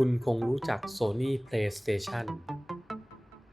คุณคงรู้จัก Sony PlayStation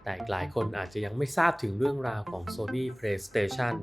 แต่หลายคนอาจจะยังไม่ทราบถึงเรื่องราวของ Sony PlayStation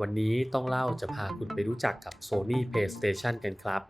วันนี้ต้องเล่าจะพาคุณไปรู้จักกับ Sony PlayStation กันครับ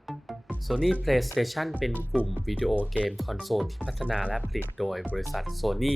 Sony PlayStation เป็นกลุ่มวิดีโอเกมคอนโซลที่พัฒนาและผลิตโดยบริษัท Sony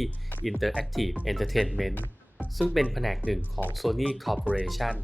Interactive Entertainment ซึ่งเป็นแผนกหนึ่งของ Sony Corporation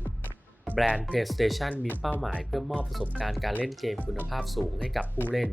แบรนด์ PlayStation มีเป้าหมายเพื่อมอบประสบการณ์การเล่นเกมคุณภาพสูงให้กับผู้เล่น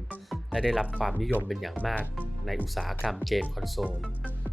และได้รับความนิยมเป็นอย่างมากในอุตสาหกรรมเกมคอนโซล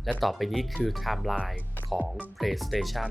และต่อไปนี้คือไทม์ไลน์ของ PlayStation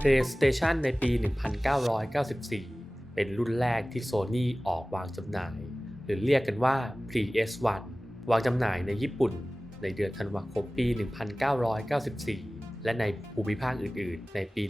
PlayStation ในปี 1994 เป็นรุ่นแรกที่ Sony ออกวางจำหน่าย หรือเรียกกันว่า PS1 วางจำหน่ายในญี่ปุ่น ในเดือนธันวาคมปี 1994 และในภูมิภาคอื่น ๆ ในปี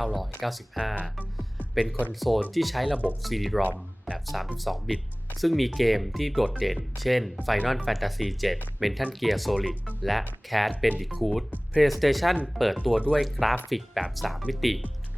1995 เป็นคอนโซลที่ใช้ระบบ CD-ROM แบบ 32 บิต ซึ่งมีเกมที่โดดเด่น เช่น Final Fantasy 7 Metal Gear Solid และ Crash Bandicoot PlayStation เปิดตัวด้วยกราฟิกแบบ 3 มิติ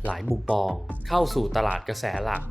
หลายมุมมอง เข้าสู่ตลาดกระแสหลัก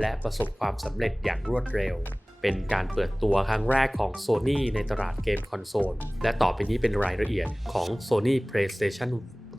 และประสบความสำเร็จอย่างรวดเร็ว เป็นการเปิดตัวครั้งแรกของ Sony ในตลาดเกมคอนโซล และต่อไปนี้เป็นรายละเอียดของ Sony PlayStation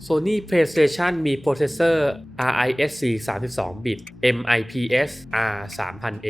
Sony PlayStation มีโปรเซสเซอร์ RISC 32 บิต MIPS R 3000A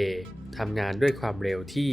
ทำงานด้วยความเร็วที่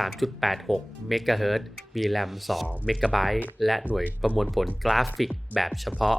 33.86 MHz มีแรม2 MB และหน่วยประมวลผลกราฟิกแบบเฉพาะ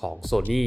ของ Sony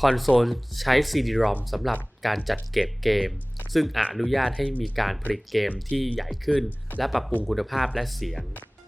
คอนโซลใช้ CD-ROM สำหรับการจัดเก็บเกม ซึ่งอนุญาตให้มีการผลิตเกมที่ใหญ่ขึ้น และปรับปรุงคุณภาพและเสียง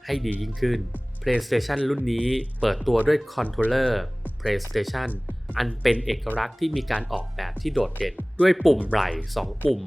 ให้ดียิ่งขึ้น PlayStation รุ่นนี้เปิดตัวด้วยคอนโทรลเลอร์ PlayStation อันเป็นเอกลักษณ์ที่มีการออกแบบที่โดดเด่น ด้วยปุ่มไหล่ 2 ปุ่ม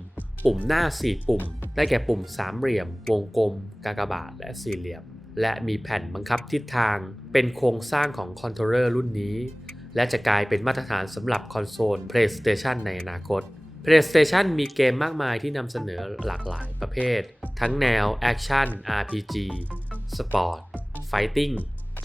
ปุ่มหน้า 4 ปุ่ม ได้แก่ปุ่มสามเหลี่ยม วงกลม กากบาท และสี่เหลี่ยม และมีแผ่นบังคับทิศทาง เป็นโครงสร้างของคอนโทรลเลอร์รุ่นนี้ และจะกลายเป็นมาตรฐานสำหรับคอนโซล PlayStation ในอนาคต PlayStation มีเกมมากมายที่นำเสนอหลากหลายประเภท ทั้งแนวแอคชั่น RPG สปอร์ต Fighting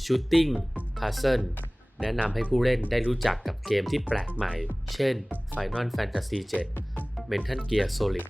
Shooting Puzzle แนะนำให้ผู้เล่นได้รู้จักกับเกมที่แปลกใหม่ เช่น Final Fantasy 7 Metal Gear Solid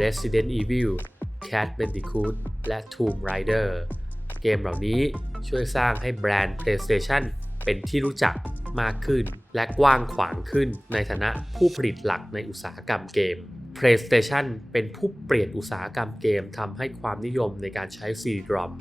Resident Evil Cat Bandicoot และ Tomb Raider เกมเหล่านี้ช่วยสร้างให้แบรนด์ PlayStation เป็นที่รู้จักมากขึ้น และกว้างขวางขึ้นในฐานะผู้ผลิตหลักในอุตสาหกรรมเกม PlayStation เป็นผู้เปลี่ยนอุตสาหกรรมเกมทำให้ความนิยมในการใช้ CD-ROM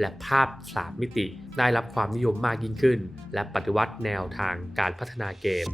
และภาพ 3 มิติ ได้รับความนิยมมากยิ่งขึ้น และปฏิวัติแนวทางการพัฒนาเกม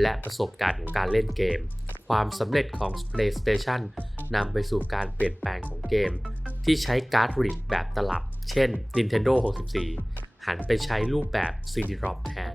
และประสบการณ์ของการเล่นเกม ความสำเร็จของ PlayStation นำไปสู่การเปลี่ยนแปลงของเกม ที่ใช้การ์ดริดแบบตลับ เช่น Nintendo 64 หันไปใช้รูปแบบ CD-ROM แทน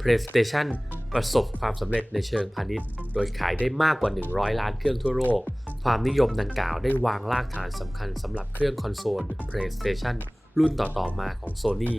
PlayStation ประสบความสำเร็จในเชิงพาณิชย์ โดยขายได้มากกว่า 100 ล้านเครื่องทั่วโลก ความนิยมดังกล่าวได้วางรากฐานสำคัญสำหรับเครื่องคอนโซล PlayStation รุ่นต่อๆมาของ Sony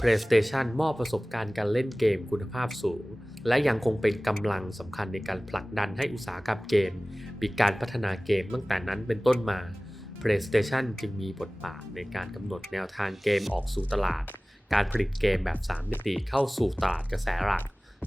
PlayStation มอบประสบการณ์การเล่นเกมคุณภาพสูง และยังคงเป็นกำลังสำคัญในการผลักดันให้อุตสาหกรรมเกมมีการพัฒนาเกมตั้งแต่นั้นเป็นต้นมา PlayStation จึงมีบทบาทในการกำหนดแนวทางเกมออกสู่ตลาด การผลิตเกมแบบ 3 มิติเข้าสู่ตลาดกระแสหลัก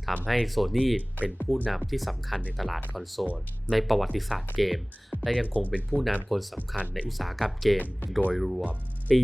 ทำให้ Sony เป็นผู้นำที่สำคัญในตลาดคอนโซล ในประวัติศาสตร์เกม และยังคงเป็นผู้นำคนสำคัญในอุตสาหกรรมเกมโดยรวม ปี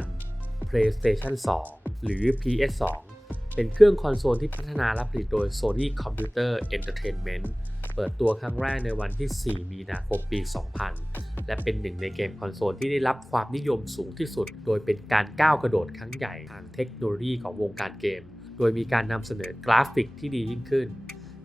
2000 PlayStation 2 หรือ PS2 เป็นเครื่องคอนโซลที่พัฒนาและผลิตโดย Sony Computer Entertainment เปิดตัวครั้งแรกในวันที่ 4 มีนาคมปี 2000 และเป็นหนึ่งในเกมคอนโซลที่ได้รับความนิยมสูงที่สุด โดยเป็นการก้าวกระโดดครั้งใหญ่ทางเทคโนโลยีของวงการเกม โดยมีการนำเสนอกราฟิกที่ดียิ่งขึ้น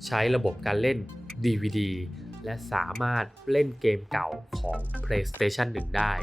ใช้ระบบการเล่น DVD และสามารถเล่นเกมเก่าของ PlayStation 1 ได้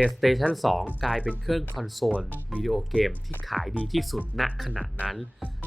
PlayStation 2 กลายเป็นเครื่องคอนโซลวิดีโอเกมที่ขายดีที่สุดณขณะนั้น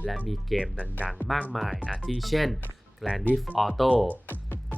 และมีเกมดังๆ มากมายอาทิเช่น Grand Theft Auto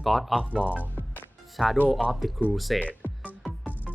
God of War Shadow of the Crusade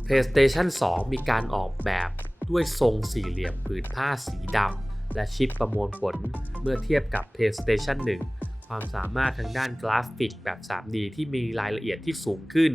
PlayStation 2 มีการออกแบบด้วยทรงสี่เหลี่ยมผืนผ้าสีดำและชิปประมวลผลเมื่อเทียบกับ PlayStation 1 ความสามารถทางด้านกราฟิกแบบ 3D ที่มีรายละเอียดที่สูงขึ้น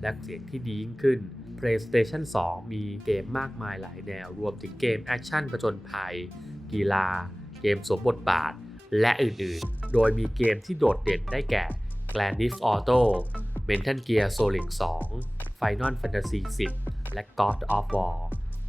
และเสียงที่ดียิ่งขึ้น PlayStation 2 มีเกมมากมายหลายแนว รวมถึงเกมแอคชั่นผจญภัย กีฬา เกมสวมบทบาท และอื่นๆ โดยมีเกมที่โดดเด่นได้แก่ Grand Theft Auto Metal Gear Solid 2 Final Fantasy 10 และ God of War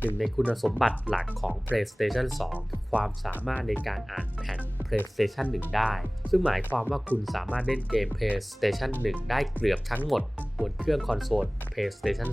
หนึ่งในคุณสมบัติหลักของ PlayStation 2 คือความสามารถในการอ่านแผ่น PlayStation 1 ได้ ซึ่งหมายความว่าคุณสามารถเล่นเกม PlayStation 1 ได้เกือบทั้งหมดบนเครื่องคอนโซล PlayStation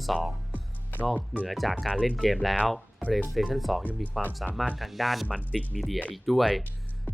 2 นอกเหนือจากการเล่นเกมแล้ว PlayStation 2 ยังมีความสามารถทางด้านมัลติมีเดียอีกด้วย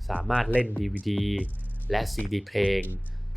สามารถเล่น DVD และ CD เพลง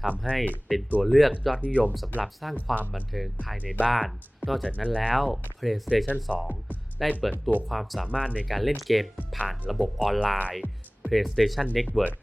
ทำให้เป็นตัวเลือกยอดนิยมสำหรับสร้างความบันเทิงภายในบ้าน นอกจากนั้นแล้ว PlayStation 2 ได้เปิดตัวความสามารถในการเล่นเกมผ่านระบบออนไลน์ PlayStation Network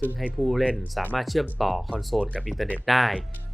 ซึ่งให้ผู้เล่นสามารถเชื่อมต่อคอนโซลกับอินเทอร์เน็ตได้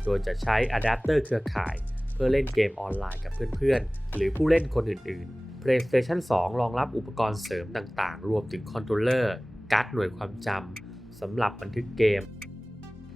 โดยจะใช้อะแดปเตอร์เครือข่าย เพื่อเล่นเกมออนไลน์กับเพื่อนๆ หรือผู้เล่นคนอื่น ๆ PlayStation 2 รองรับอุปกรณ์เสริมต่างๆ รวมถึงคอนโทรลเลอร์ การ์ดหน่วยความจำสำหรับบันทึกเกม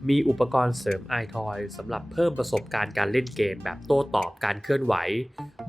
มีอุปกรณ์เสริม iToy สำหรับเพิ่มประสบการณ์การเล่นเกมแบบโต้ตอบการเคลื่อนไหว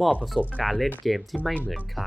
มอบประสบการณ์เล่นเกมที่ไม่เหมือนใคร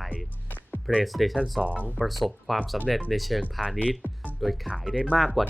PlayStation 2 ประสบความสำเร็จในเชิงพาณิชย์ โดยขายได้มากกว่า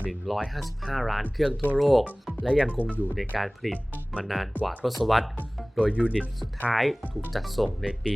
155 ล้านเครื่องทั่วโลก และยังคงอยู่ในการผลิตมานานกว่าทศวรรษ โดยยูนิตสุดท้ายถูกจัดส่งในปี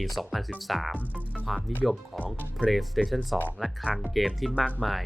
2013 ความนิยมของ PlayStation 2 และคลังเกมที่มากมาย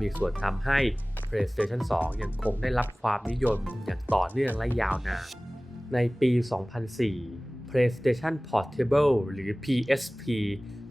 มีส่วนทำให้ PlayStation 2 ยังคงได้รับความนิยมอย่างต่อเนื่องและยาวนาน ในปี 2004 PlayStation Portable หรือ PSP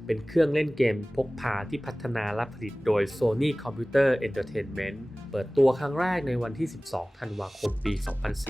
เป็นเครื่องเล่นเกมพกพาที่พัฒนาและผลิตโดย Sony Computer Entertainment เปิดตัวครั้งแรกในวันที่ 12 ธันวาคมปี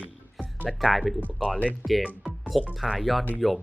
2004 และกลายเป็นอุปกรณ์เล่นเกม พกพายอดนิยม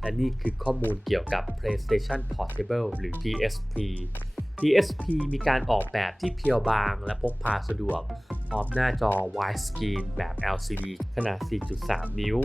และนี่คือข้อมูลเกี่ยวกับ PlayStation Portable หรือ PSP PSP มีการออกแบบที่เพียวบางและพกพาสะดวก พร้อมหน้าจอ widescreen แบบ LCD ขนาด 4.3 นิ้ว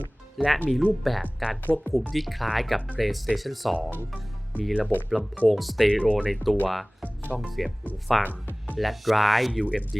และมีรูปแบบการควบคุมที่คล้ายกับ PlayStation 2 มีระบบลำโพงสเตอริโอในตัว ช่องเสียบหูฟัง และ Drive UMD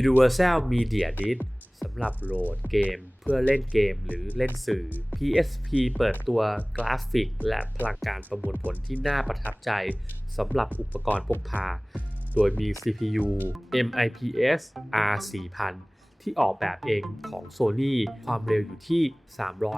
Universal Media Disc สำหรับโหลดเกมเพื่อเล่นเกมหรือเล่นสื่อ PSP เปิดตัวกราฟิก และพลังการประมวลผลที่น่าประทับใจสำหรับอุปกรณ์พกพา โดยมี CPU MIPS R4000 ที่ออกแบบเองของ Sony ความเร็วอยู่ที่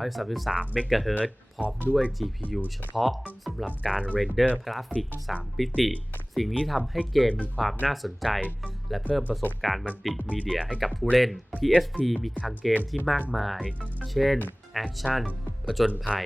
333 MHz พร้อมด้วย GPU เฉพาะสำหรับการเรนเดอร์กราฟิก 3 ปิติ สิ่งนี้ทำให้เกมมีความน่าสนใจ และเพิ่มประสบการณ์มัลติมีเดียให้กับผู้เล่น PSP มีคลังเกมที่มากมาย เช่น แอคชั่น ผจญภัย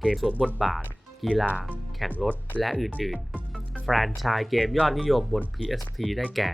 เกมสวมบทบาท กีฬา แข่งรถ และอื่น ๆ แฟรนไชส์เกมยอดนิยมบน PSP ได้แก่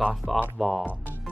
God of War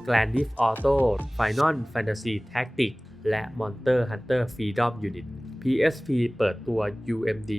Grand Theft Auto Final Fantasy Tactics และ Monster Hunter Freedom Unit PSP เปิดตัว UMD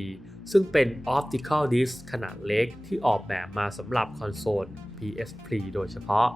ซึ่งเป็น Optical Disc ขนาดเล็กที่ออกแบบมาสำหรับคอนโซล PSP โดยเฉพาะ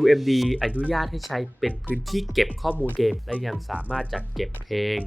UMD อนุญาตให้ใช้เป็นพื้นที่เก็บข้อมูลเกม และยังสามารถจัดเก็บเพลง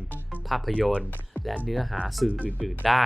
ภาพยนตร์ และเนื้อหาสื่ออื่น ๆ ได้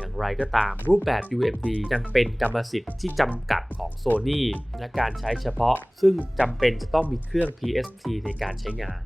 อย่างไรก็ตามรูปแบบ UMD ยังเป็นกรรมสิทธิ์ที่จำกัดของ Sony และการใช้เฉพาะ ซึ่งจำเป็นจะต้องมีเครื่อง PSP ในการใช้งาน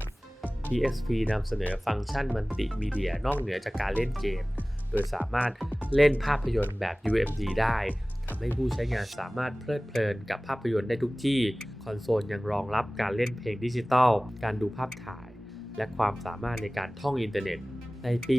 PSP นำเสนอฟังก์ชันมัลติมีเดียนอกเหนือจากการเล่นเกม โดยสามารถเล่นภาพยนตร์แบบ UMD ได้ทำให้ผู้ใช้งานสามารถเพลิดเพลินกับภาพยนตร์ได้ทุกที่ คอนโซลยังรองรับการเล่นเพลงดิจิตอลการดูภาพถ่าย และความสามารถในการท่องอินเทอร์เน็ต ในปี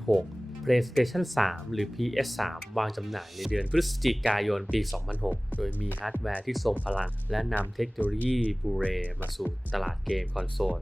2006 PlayStation 3 หรือ PS3 วางจำหน่ายในเดือนพฤศจิกายนปี 2006 โดยมีฮาร์ดแวร์ที่ทรงพลัง และนำเทคโนโลยีบูเรมาสู่ตลาดเกมคอนโซล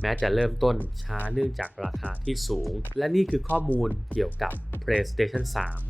แม้จะเริ่มต้นช้าเนื่องจากราคาที่สูง และนี่คือข้อมูลเกี่ยวกับ PlayStation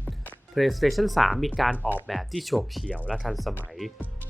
3 PlayStation 3 มีการออกแบบที่โฉบเฉี่ยวและทันสมัย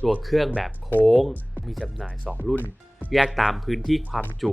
ตัวเครื่องแบบโค้ง มีจำหน่าย 2 รุ่น แยกตามพื้นที่ความจุ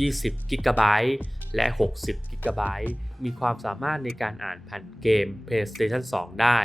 20 g b และ 60 g b มีความสามารถในการอ่านแผ่นเกม PlayStation 2 ได้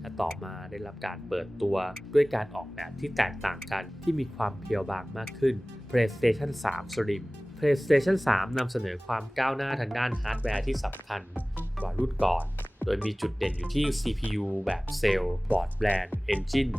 และต่อมาได้รับการเปิดตัวด้วยการออกแบบที่แตกต่างกันที่มีความเพียวบางมากขึ้น PlayStation 3 Slim PlayStation 3นำเสนอความก้าวหน้าทางด้านฮาร์ดแวร์ที่สำคัญกว่ารุ่นก่อน โดยมีจุดเด่นอยู่ที่ CPU แบบเซลล์บอร์ดแบรนด์ Engine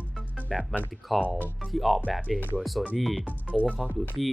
แบบ Multi-Core ที่ออกแบบเองโดย Sony Overclock อยู่ที่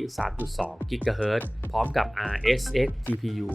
3.2 GHz พร้อมกับ RSX GPU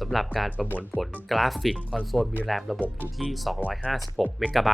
สำหรับการประมวลผลกราฟิก คอนโซลมีแรมระบบอยู่ที่ 256 MB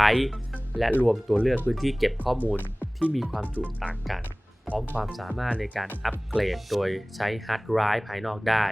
และรวมตัวเลือกพื้นที่เก็บข้อมูลที่มีความจุต่างกัน พร้อมความสามารถในการอัปเกรดโดยใช้ฮาร์ดไดรฟ์ภายนอกได้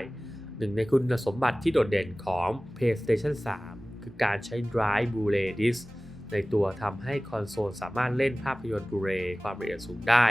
หนึ่งในคุณสมบัติที่โดดเด่นของ PlayStation 3 คือการใช้ Drive Blu-ray Disc ในตัวทำให้คอนโซลสามารถเล่นภาพยนตร์ Blu-ray ความละเอียดสูงได้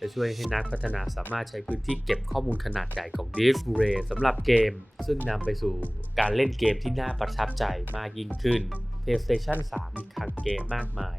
จะช่วยให้นักพัฒนาสามารถใช้พื้นที่เก็บข้อมูลขนาดใหญ่ของดิส Blu-ray สำหรับเกม ซึ่งนำไปสู่การเล่นเกมที่น่าประทับใจมากยิ่งขึ้น PlayStation 3 มีคลังเกมมากมาย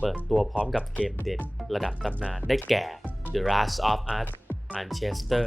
เปิดตัวพร้อมกับเกมเด่นระดับตำนานได้แก่ The Last of Us Unchester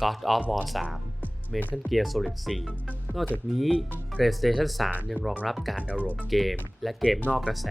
God of War 3 Metal Gear Solid 4 นอกจากนี้ PlayStation 3 ยังรองรับการดาวน์โหลดเกม และเกมนอกกระแส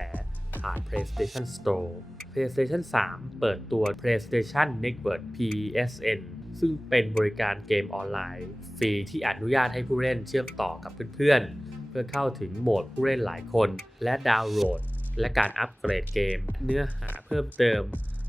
ผ่าน PlayStation Store PlayStation 3 เปิดตัว PlayStation Network PSN ซึ่งเป็นบริการเกมออนไลน์ ฟรีที่อนุญาตให้ผู้เล่นเชื่อมต่อกับเพื่อนๆ เพื่อเข้าถึงโหมดผู้เล่นหลายคน และดาวน์โหลด และการอัปเกรดเกม เนื้อหาเพิ่มเติม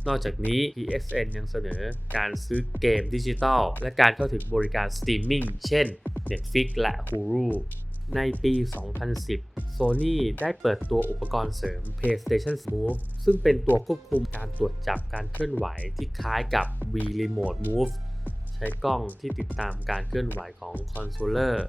นอกจากนี้ PSN ยังเสนอการซื้อเกมดิจิทัล และการเข้าถึงบริการสตรีมมิ่งเช่น Netflix และ Hulu ในปี 2010 Sony ได้เปิดตัวอุปกรณ์เสริม PlayStation Move ซึ่งเป็นตัวควบคุมการตรวจจับการเคลื่อนไหวที่คล้ายกับ Wii Remote Move ช้กล้องที่ติดตามการเคลื่อนไหวของคอนโซลเลอร์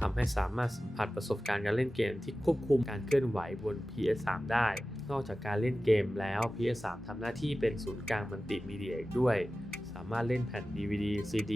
ทำให้สามารถสัมผัสประสบการณ์การเล่นเกมที่ควบคุมการเคลื่อนไหวบน PS3 ได้ นอกจากการเล่นเกมแล้ว PS3 ทำหน้าที่เป็นศูนย์กลางมัลติมีเดียอีกด้วย สามารถเล่นแผ่น DVD CD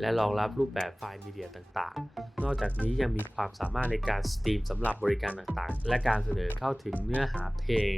และรองรับรูปแบบไฟล์มีเดียต่างๆ นอกจากนี้ยังมีความสามารถในการสตรีมสำหรับบริการต่างๆ และการเสนอเข้าถึงเนื้อหาเพลง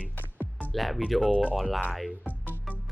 และวิดีโอออนไลน์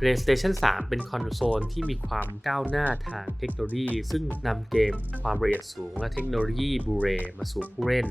PlayStation 3 เป็นคอนโซลที่มีความก้าวหน้าทางเทคโนโลยี ซึ่งนำเกมความละเอียดสูงและเทคโนโลยี Blu-ray มาสู่ผู้เล่น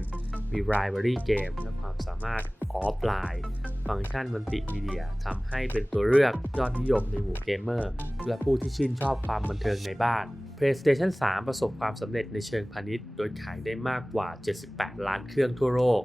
มีไ i บ r รี่เกมและความสามารถออฟไลน์ ฟังก์ชันมัลติมีเดียทำให้เป็นตัวเลือกยอดนิยมในหมู่เกมเมอร์ และผู้ที่ชื่นชอบความบันเทิงในบ้าน PlayStation 3 ประสบความสำเร็จในเชิงพาณิชย์ โดยขายได้มากกว่า 78 ล้านเครื่องทั่วโลก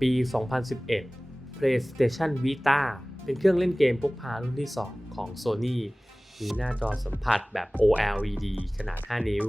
ปี 2011 PlayStation Vita เป็นเครื่องเล่นเกมพกพารุ่นที่ 2ของ Sony มีหน้าจอสัมผัสแบบ OLED ขนาด 5 นิ้ว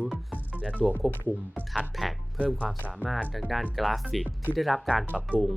และตัวควบคุม Touch Pad เพิ่มความสามารถทางด้านกราฟิกที่ได้รับการปรับปรุง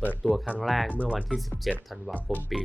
เปิดตัวครั้งแรกเมื่อวันที่ 17 ธันวาคมปี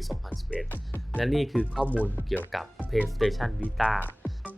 2011 และนี่คือข้อมูลเกี่ยวกับ PlayStation Vita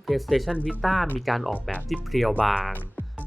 PlayStation Vita มีการออกแบบที่เพรียวบาง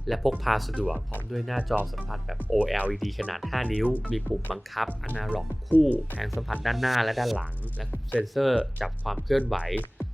และพกพาสะดวกพร้อมด้วยหน้าจอสัมผัสแบบ OLED ขนาด 5 นิ้ว มีปุ่มบังคับ อนาล็อกคู่แผงสัมผัสด้านหน้าและด้านหลัง และเซ็นเซอร์จับความเคลื่อนไหว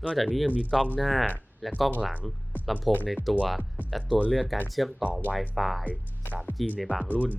นอกจากนี้ยังมีกล้องหน้าและกล้องหลังลำโพงในตัว และตัวเลือกการเชื่อมต่อ Wi-Fi 3G ในบางรุ่น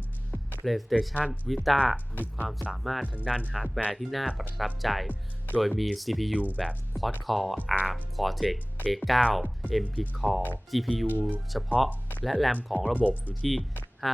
PlayStation Vita มีความสามารถทางด้านฮาร์ดแวร์ที่น่าประทับใจ โดยมี CPU แบบ Quad-core ARM Cortex A9 MP Core GPU เฉพาะ และแรมของระบบอยู่ที่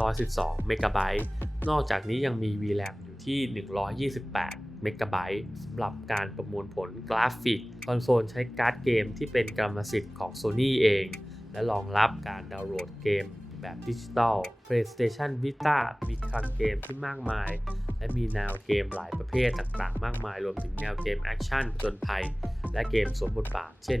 512เมกะไบต์นอกจากนี้ยังมี VRAM อยู่ที่ 128เมกะไบต์สำหรับการประมวลผลกราฟิก คอนโซลใช้การ์ดเกมที่เป็นกรรมสิทธิ์ของ Sony เอง และรองรับการดาวน์โหลดเกม แบบดิจิตอล PlayStation Vita มีคลังเกมที่มากมาย และมีแนวเกมหลายประเภทต่างๆ มากมาย รวมถึงแนวเกมแอคชั่นผจญภัย และเกมสวมบทบาท เช่น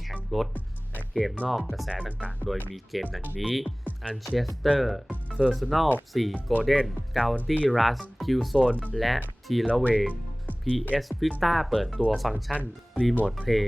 แข่งรถ และเกมนอกกระแสต่างๆ โดยมีเกมดังนี้ Unchester Personal 4 Golden Bounty Rush Killzone และ t e l a w a y PS Vita เปิดตัวฟังก์ชัน Remote Play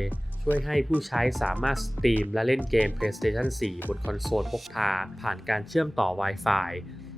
ช่วยให้ผู้ใช้สามารถสตรีมและเล่นเกม PlayStation 4 บนคอนโซลพกพา ผ่านการเชื่อมต่อ Wi-Fi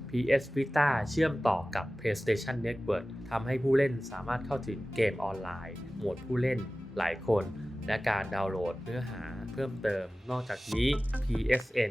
PS Vita เชื่อมต่อกับ PlayStation Network ทำให้ผู้เล่นสามารถเข้าถึงเกมออนไลน์ โหมดผู้เล่นหลายคน และการดาวน์โหลดเนื้อหาเพิ่มเติม นอกจากนี้ PSN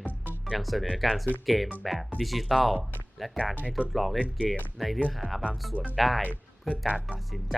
ยังเสนอการซื้อเกมแบบดิจิตอลและการให้ทดลองเล่นเกมในเนื้อหาบางส่วนได้ เพื่อการตัดสินใจ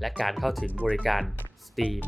และการเข้าถึงบริการ Steam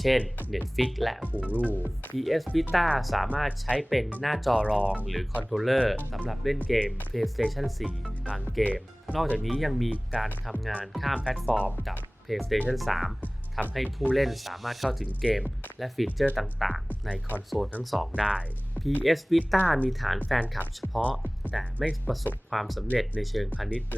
เช่น Netflix และ Hulu PS Vita สามารถใช้เป็นหน้าจอรองหรือคอนโทรลเลอร์สำหรับเล่นเกม PlayStation 4 บางเกม นอกจากนี้ยังมีการทำงานข้ามแพลตฟอร์มกับ PlayStation 3ทำให้ผู้เล่นสามารถเข้าถึงเกม และฟีเจอร์ต่างๆ ในคอนโซลทั้งสองได้ PS Vita มีฐานแฟนคลับเฉพาะ แต่ไม่ประสบความสำเร็จในเชิงพาณิชย์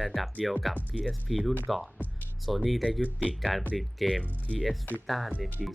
ระดับเดียวกับ PSP รุ่นก่อน Sony ได้ยุติการผลิตเกม PS Vita ในปี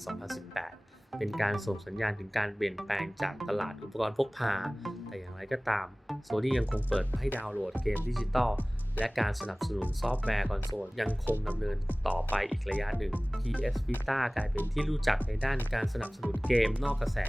2018 เป็นการส่งสัญญาณถึงการเปลี่ยนแปลงจากตลาดอุปกรณ์พกพา แต่อย่างไรก็ตาม Sony ยังคงเปิดให้ดาวน์โหลดเกมดิจิตอลและการสนับสนุนซอฟต์แวร์คอนโซลยังคงดำเนินต่อไปอีกระยะหนึ่ง PS Vita กลายเป็นที่รู้จักในด้านการสนับสนุนเกมนอกกระแส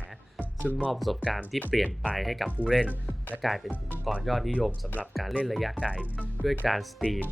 ซึ่งมอบประสบการณ์ที่เปลี่ยนไปให้กับผู้เล่น และกลายเป็นอุปกรณ์ยอดนิยมสำหรับการเล่นระยะไกล ด้วยการสตรีม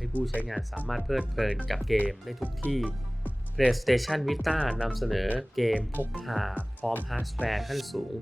ให้ผู้ใช้งานสามารถเพลิดเพลินกับเกมได้ทุกที่ PlayStation Vita นำเสนอเกมพกพาพร้อมฮาร์ดแวร์ขั้นสูง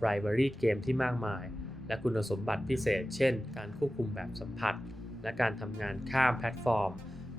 ไ i บรารีเกมที่มากมาย และคุณสมบัติพิเศษ เช่น การควบคุมแบบสัมผัส และการทำงานข้ามแพลตฟอร์ม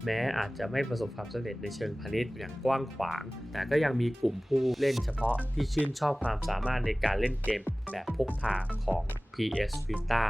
แม้อาจจะไม่ประสบความสำเร็จในเชิงพาณิชย์อย่างกว้างขวาง แต่ก็ยังมีกลุ่มผู้เล่นเฉพาะที่ชื่นชอบความสามารถในการเล่นเกมแบบพกพาของ PS Vita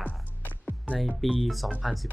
ในปี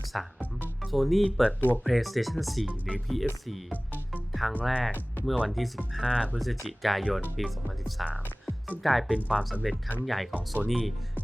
2013 Sony เปิดตัว PlayStation 4 หรือ PS4 ครั้งแรกเมื่อวันที่ 15 พฤศจิกายน ปี 2013 ซึ่งกลายเป็นความสำเร็จครั้งใหญ่ของ Sony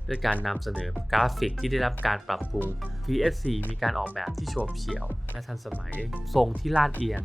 ด้วยการนำเสนอกราฟิกที่ได้รับการปรับปรุง PS4 มีการออกแบบที่โฉบเฉี่ยว และทันสมัย ทรงที่ลาดเอียง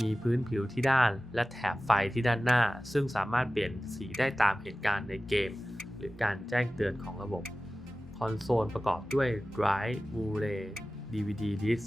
มีพื้นผิวที่ด้าน และแถบไฟที่ด้านหน้า ซึ่งสามารถเปลี่ยนสีได้ตามเหตุการณ์ในเกม หรือการแจ้งเตือนของระบบ คอนโซลประกอบด้วย Drive Blu-ray DVD Disc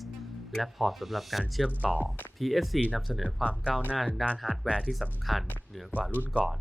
และพอร์ตสำหรับการเชื่อมต่อ PS4 นำเสนอความก้าวหน้าทางด้านฮาร์ดแวร์ที่สำคัญเหนือกว่ารุ่นก่อน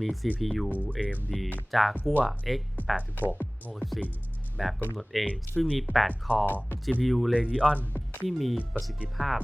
มี CPU AMD Jaguar X86 64 แบบกำหนดเอง ซึ่งมี 8 คอร์ GPU Radeon ที่มีประสิทธิภาพ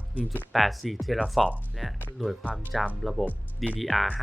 1.84 Teraflop และหน่วยความจำระบบ DDR5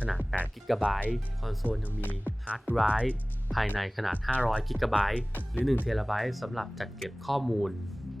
ขนาด8 GB คอนโซลยังมีฮาร์ดไดรฟ์ภายในขนาด 500 GB หรือ 1 TB สำหรับจัดเก็บข้อมูล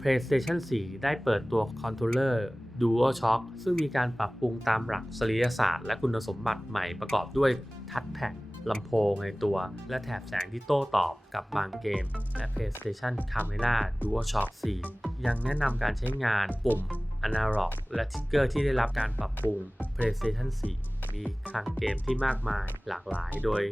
PlayStation 4 ได้เปิดตัวคอนโทรลเลอร์ DualShock ซึ่งมีการปรับปรุงตามหลักสริยศาสตร์ และคุณสมบัติใหม่ประกอบด้วยทัชแพดลำโพงในตัว และแถบแสงที่โต้ตอบกับบางเกม และ PlayStation Camera DualShock 4 ยังแนะนำการใช้งานปุ่ม Analog และทิกเกอร์ที่ได้รับการปรับปรุง PlayStation 4 มีคลังเกมที่มากมายหลากหลาย โดย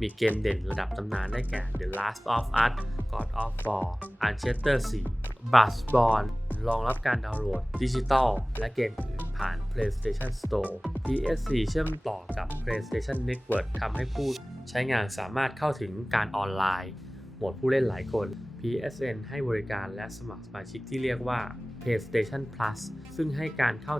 มีเกมเด่นระดับตำนานได้แก่ The Last of Us God of War Uncharted 4 b r u s h b o r n รองรับการดาวน์โหลดดิจิตอลและเกมอื่นผ่าน PlayStation Store PS4 เชื่อมต่อกับ PlayStation Network ทำให้ผู้ใช้งานสามารถเข้าถึงการออนไลน์หมดผู้เล่นหลายคน PSN ให้บริการและสมัครสมาชิกที่เรียกว่า PlayStation Plus ซึ่งให้การเข้า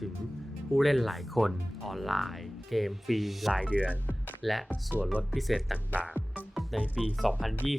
ถึง ผู้เล่นหลายคนออนไลน์ เกมฟรีรายเดือน และส่วนลดพิเศษต่างๆ ในปี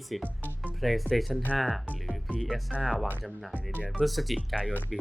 2020 PlayStation 5 หรือ PS5 วางจำหน่ายในเดือนพฤศจิกายนปี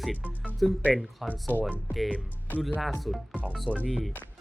2020 ซึ่งเป็นคอนโซลเกมรุ่นล่าสุดของ Sony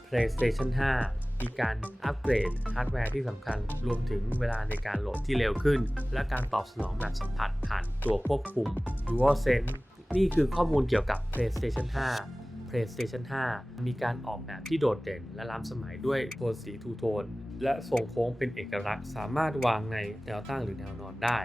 PlayStation 5 มีการอัปเกรดฮาร์ดแวร์ที่สำคัญ รวมถึงเวลาในการโหลดที่เร็วขึ้น และการตอบสนองแบบสัมผัสผ่านตัวควบคุม DualSense นี่คือข้อมูลเกี่ยวกับ PlayStation 5 PlayStation 5 มีการออกแบบที่โดดเด่น และล้ำสมัยด้วยโทนสีทูโทน และทรงโค้งเป็นเอกลักษณ์ สามารถวางในแนวตั้งหรือแนวนอนได้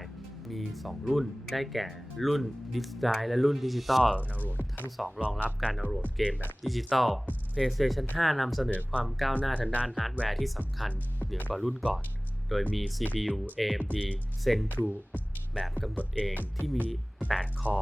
มี 2 รุ่นได้แก่รุ่นดิสไ i และรุ่นดิจิตอลดาวน์โหลดทั้ง 2 รองรับการดาวน์โหลดเกมแบบดิจิตอล PlayStation 5 นำเสนอความก้าวหน้าทางด้านฮาร์ดแวร์ที่สำคัญเหนือกว่ารุ่นก่อน โดยมี CPU AMD Zen 2แบบกำหนดเองที่มี 8 คอ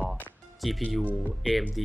GPU AMD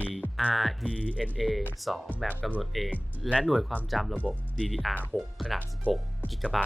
RDNA 2 แบบกำหนดเอง และหน่วยความจำระบบ DDR6 ขนาด 16 GB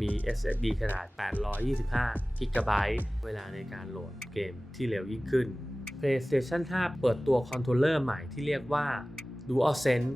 มี SSD ขนาด 825 GB เวลาในการโหลดเกมที่เร็วยิ่งขึ้น PlayStation 5 เปิดตัวคอนโทรลเลอร์ใหม่ที่เรียกว่า DualSense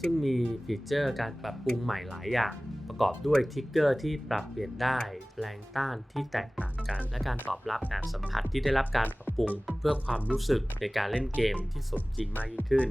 ซึ่งมีฟีเจอร์การปรับปรุงใหม่หลายอย่าง ประกอบด้วยทิกเกอร์ที่ปรับเปลี่ยนได้ แรงต้านที่แตกต่างกัน และการตอบรับแบบสัมผัสที่ได้รับการปรับปรุง เพื่อความรู้สึกในการเล่นเกมที่สมจริงมากยิ่งขึ้น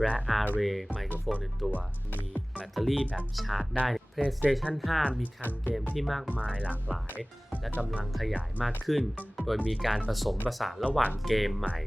และ Array ไมโครโฟนในตัว มีแบตเตอรี่แบบชาร์จได้ PlayStation 5 มีคลังเกมที่มากมายหลากหลาย และกำลังขยายมากขึ้น โดยมีการผสมผสานระหว่างเกมใหม่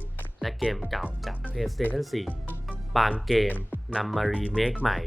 และเกมเก่าจาก PlayStation 4 บางเกมนำมารีเมคใหม่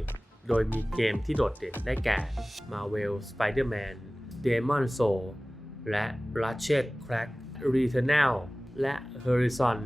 โดยมีเกมที่โดดเด่นได้แก่ Marvel Spider-Man Demon Soul และ Ratchet Clank Returnal และ Horizon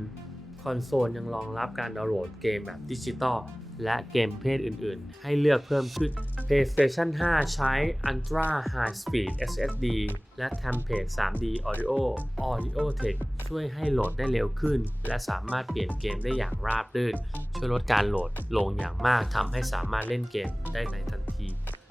คอนโซลยังรองรับการดาวน์โหลดเกมแบบดิจิตอล และเกมเพศอื่นๆ ให้เลือกเพิ่มขึ้น PlayStation 5 ใช้ Ultra High Speed SSD และ Template 3D Audio Audio Tech ช่วยให้โหลดได้เร็วขึ้น และสามารถเปลี่ยนเกมได้อย่างราบรื่น ช่วยลดการโหลดลงอย่างมากทำให้สามารถเล่นเกมได้ในทันที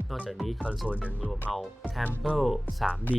นอกจากนี้คอนโซลยังรวมเอา Temple 3D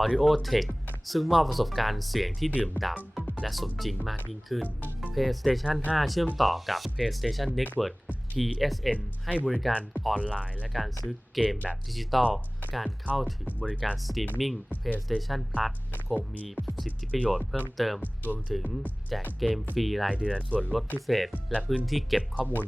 Audio Tech ซึ่งมอบประสบการณ์เสียงที่ดื่มด่ำ และสมจริงมากยิ่งขึ้น PlayStation 5 เชื่อมต่อกับ PlayStation Network PSN ให้บริการออนไลน์ และการซื้อเกมแบบดิจิตอล การเข้าถึงบริการสตรีมมิ่ง PlayStation Plus ยังคงมีสิทธิประโยชน์เพิ่มเติม รวมถึงแจกเกมฟรีรายเดือนส่วนลดพิเศษ และพื้นที่เก็บข้อมูล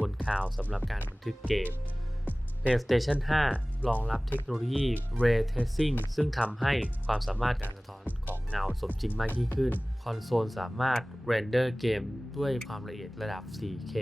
บนคลาวสำหรับการบันทึกเกม PlayStation 5 รองรับเทคโนโลยี Ray Tracing ซึ่งทำให้ความสามารถการสะท้อนของเงาสมจริงมากยิ่งขึ้น อนโซลสามารถเรนเดอร์เกมด้วยความละเอียดระดับ 4K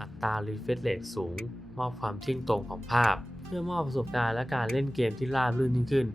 อัตรา refresh rate สูง มอบความเที่ยงตรงของภาพ เพื่อมอบประสบการณ์และการเล่นเกมที่ราบรื่นยิ่งขึ้น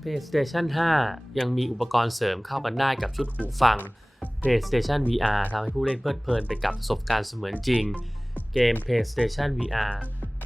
PlayStation 5 ยังมีอุปกรณ์เสริมเข้ากันได้กับชุดหูฟัง PlayStation VR ทำให้ผู้เล่นเพลิดเพลินไปกับประสบการณ์เสมือนจริง เกม PlayStation VR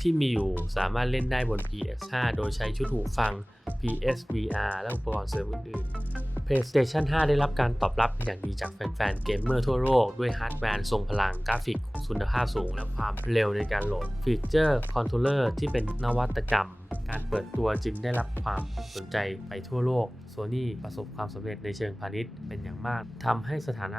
ที่มีอยู่สามารถเล่นได้บน PS5 โดยใช้ชุดหูฟัง PSVR และอุปกรณ์เสริมอื่นๆ PlayStation 5 ได้รับการตอบรับเป็นอย่างดีจากแฟนๆ เกมเมอร์ทั่วโลกด้วยฮาร์ดแวร์ทรงพลังกราฟิกคุณภาพสูง และความเร็วในการโหลดฟีเจอร์คอนโทรลเลอร์ที่เป็นนวัตกรรมการเปิดตัวจึงได้รับความสนใจไปทั่วโลก Sony ประสบความสำเร็จในเชิงพาณิชย์เป็นอย่างมาก ทำให้สถานะ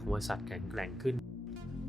ของบริษัทแข็งแกร่งขึ้น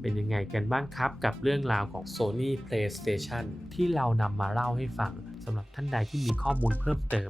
เป็นยังไงกันบ้างครับกับเรื่องราวของ Sony PlayStation ที่เรานำมาเล่าให้ฟัง สำหรับท่านใดที่มีข้อมูลเพิ่มเติม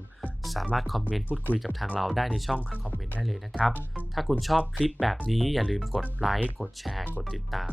สามารถคอมเมนต์พูดคุยกับทางเราได้ในช่องคอมเมนต์ได้เลยนะครับ ถ้าคุณชอบคลิปแบบนี้อย่าลืมกดไลค์กดแชร์ กดติดตาม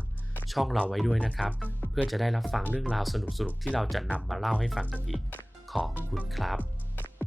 ช่องเราไว้ด้วยนะครับ เพื่อจะได้รับฟังเรื่องราวสนุกๆที่เราจะนำมาเล่าให้ฟังกันอีกขอบคุณครับ